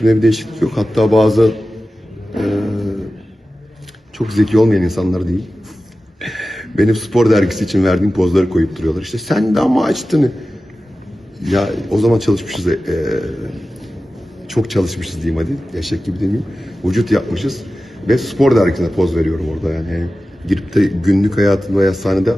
fikrimde bir değişiklik yok. Hatta bazı e, çok zeki olmayan insanlar değil. Benim spor dergisi için verdiğim pozları koyup duruyorlar. İşte sen de ama açtın. Ya o zaman çalışmışız. e, çok çalışmışız diyeyim hadi. Eşek gibi demeyeyim. Vücut yapmışız. Ve spor dergisine poz veriyorum orada yani. yani girip de günlük hayatımda veya sahnede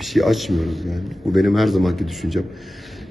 bir şey açmıyoruz yani. Bu benim her zamanki düşüncem.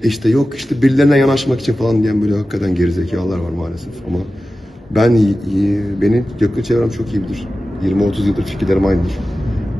İşte yok işte birilerine yanaşmak için falan diyen böyle hakikaten gerizekalılar var maalesef. Ama ben iyi, benim yakın çevrem çok iyi bilir. 20-30 yıldır fikirlerim aynıdır.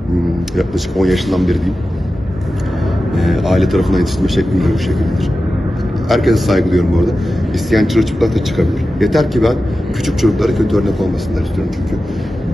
Hmm, Yaklaşık 10 yaşından beri diyeyim. Ee, aile tarafından yetiştirme şeklim de bu şekildedir. Herkese saygı duyuyorum bu arada. İsteyen çırılçıplak da çıkabilir. Yeter ki ben küçük çocuklara kötü örnek olmasınlar istiyorum çünkü.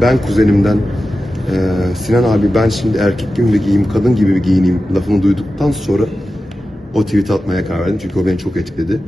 Ben kuzenimden e, Sinan abi ben şimdi erkek gibi mi giyeyim, kadın gibi mi giyineyim lafını duyduktan sonra o tweet atmaya karar verdim. Çünkü o beni çok etkiledi.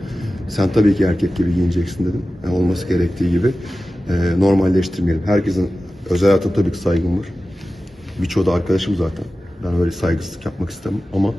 Sen tabii ki erkek gibi giyineceksin dedim. Yani olması gerektiği gibi. E, normalleştirmeyelim. Herkesin özel hayatına tabii ki saygım var. Birçoğu da arkadaşım zaten. Ben öyle saygısızlık yapmak istemem ama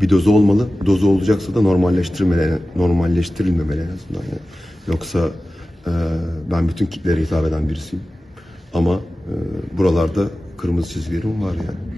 bir dozu olmalı. Dozu olacaksa da normalleştirmeli, normalleştirilmemeli en azından. Yani. Yoksa e, ben bütün kitlere hitap eden birisiyim. Ama e, buralarda kırmızı çizgilerim var yani.